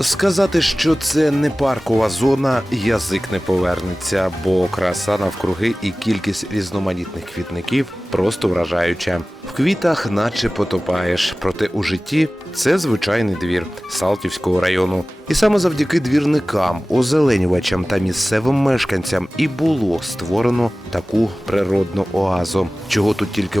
Сказати, що це не паркова зона, язик не повернеться, бо краса навкруги і кількість різноманітних квітників просто вражаюча. В квітах наче потопаєш, проте у житті це звичайний двір Салтівського району. І саме завдяки двірникам, озеленювачам та місцевим мешканцям і було створено таку природну оазу, чого тут тільки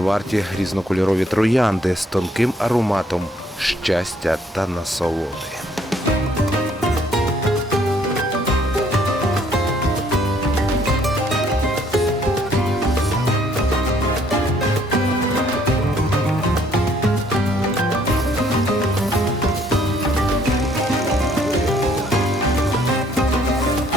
варті різнокольорові троянди з тонким ароматом щастя та насолоди.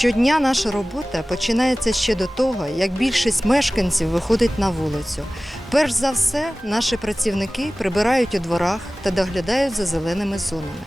Щодня наша робота починається ще до того, як більшість мешканців виходить на вулицю. Перш за все, наші працівники прибирають у дворах та доглядають за зеленими зонами.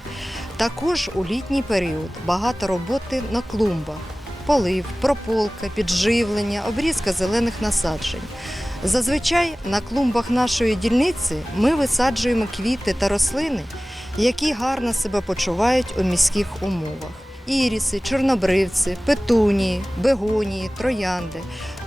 Також у літній період багато роботи на клумбах, полив, прополка, підживлення, обрізка зелених насаджень. Зазвичай на клумбах нашої дільниці ми висаджуємо квіти та рослини, які гарно себе почувають у міських умовах іріси, чорнобривці, петунії, бегонії, троянди.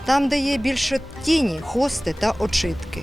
Там, де є більше тіні, хости та очитки.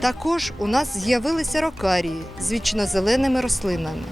Також у нас з'явилися рокарії з вічнозеленими рослинами.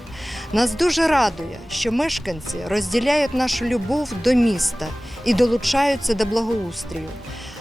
Нас дуже радує, що мешканці розділяють нашу любов до міста і долучаються до благоустрію.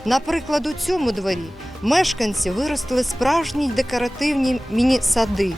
Наприклад, у цьому дворі мешканці виростили справжні декоративні міні-сади.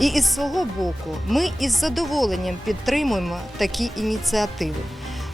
І із свого боку ми із задоволенням підтримуємо такі ініціативи.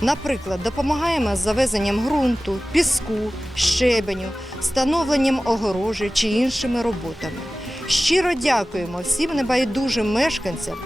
Наприклад, допомагаємо з завезенням ґрунту, піску, щебеню, встановленням огорожі чи іншими роботами. Щиро дякуємо всім небайдужим мешканцям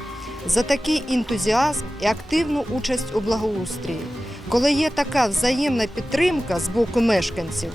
за такий ентузіазм і активну участь у благоустрії. Коли є така взаємна підтримка з боку мешканців,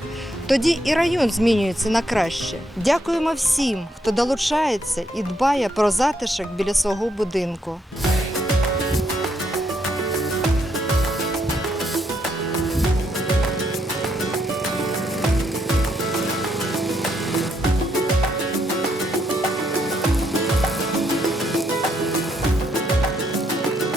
тоді і район змінюється на краще. Дякуємо всім, хто долучається і дбає про затишок біля свого будинку.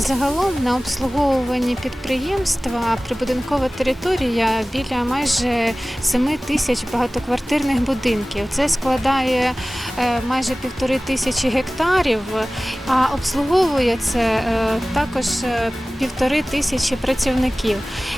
Загалом на обслуговуванні підприємства прибудинкова територія біля майже 7 тисяч багатоквартирних будинків. Це складає е, майже півтори тисячі гектарів, а обслуговує це е, також е, півтори тисячі працівників.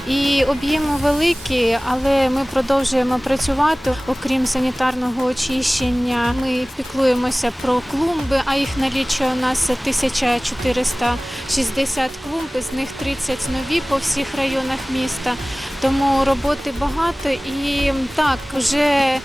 І об'єми великі, але ми продовжуємо працювати. Окрім санітарного очищення, ми піклуємося про клумби, а їх налічує у нас 1460 клумб, з них 30 нові по всіх районах міста. Тому роботи багато і так, вже е,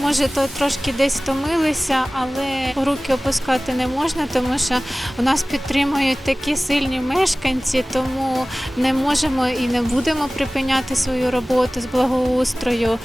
може то трошки десь втомилися, але руки опускати не можна, тому що у нас підтримують такі сильні мешканці, тому не можемо і не будемо припиняти свою роботу з благоустрою.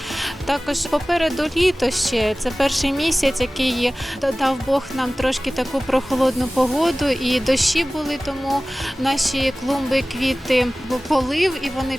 Також попереду літо ще це перший місяць, який дав Бог нам трошки таку прохолодну погоду, і дощі були, тому наші клумби, квіти полив і вони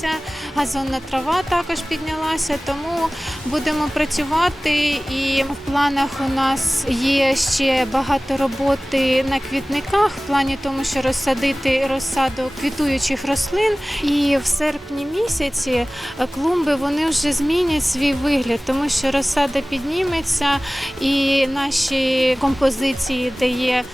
піднялися. Газонна трава також піднялася, тому будемо працювати. І в планах у нас є ще багато роботи на квітниках, в плані тому, що розсадити розсаду квітуючих рослин. І в серпні місяці е, клумби вони вже змінять свій вигляд, тому що розсада підніметься, і наші композиції, де є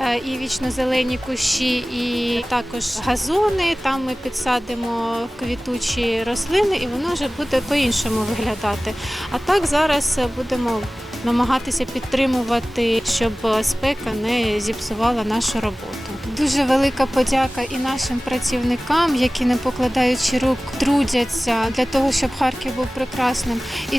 е, і вічно-зелені кущі, і також газони. Там ми підсадимо квітучі рослини, і воно вже буде по-іншому виглядати. А так зараз е, будемо намагатися підтримувати, щоб спека не зіпсувала нашу роботу. Дуже велика подяка і нашим працівникам, які не покладаючи рук, трудяться для того, щоб Харків був прекрасним. І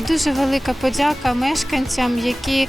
дуже велика подяка мешканцям, які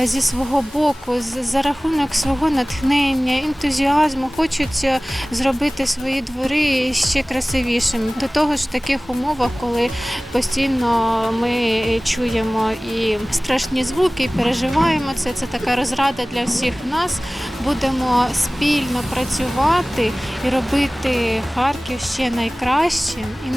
е, зі свого боку, за рахунок свого натхнення, ентузіазму хочуть е, зробити свої двори ще красивішими. До того ж, в таких умовах, коли постійно ми чуємо і страшні звуки, і переживаємо це. Це така розрада для всіх нас. Будемо спільно працювати і робити Харків ще найкращим і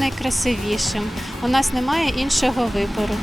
найкрасивішим. У нас немає іншого вибору.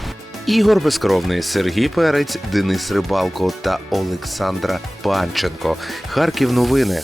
Ігор Безкровний, Сергій Перець, Денис Рибалко та Олександра Панченко. Харків новини.